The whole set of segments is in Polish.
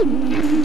Hum.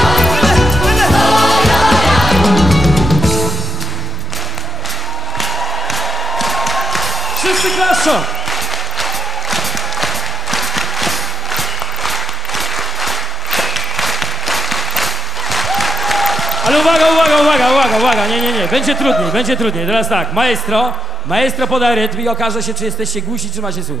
Będzie trudniej, będzie trudniej. Teraz tak, maestro, maestro poda rytm i okaże się, czy jesteście głusi, czy macie słuch.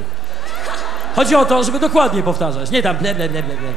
Chodzi o to, żeby dokładnie powtarzać, nie tam ble, ble, ble, ble, ble.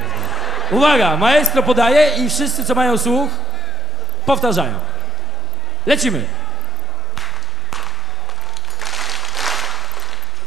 Uwaga, maestro podaje i wszyscy, co mają słuch, powtarzają. Lecimy.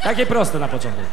Takie proste na początek.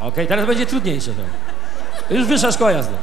Okej, okay, teraz będzie trudniejsze. Już wyższa szkoła jazdy.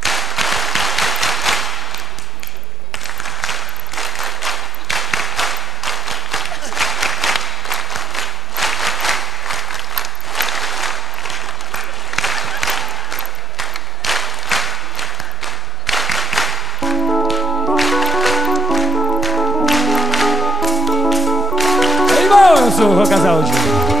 abraço, Rocas Áudio.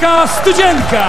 Jacka Studzienka.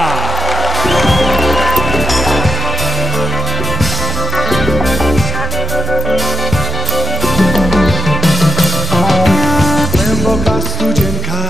Głęboka studzienka,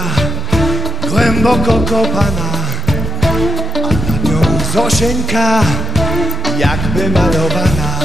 głęboko kopana, a nad nią Zosieńka, jakby malowana.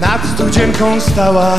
Nad studzienką stała,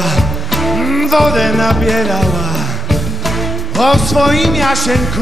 wodę nabierała o swoim jaszenku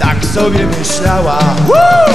tak sobie myślała. Woo!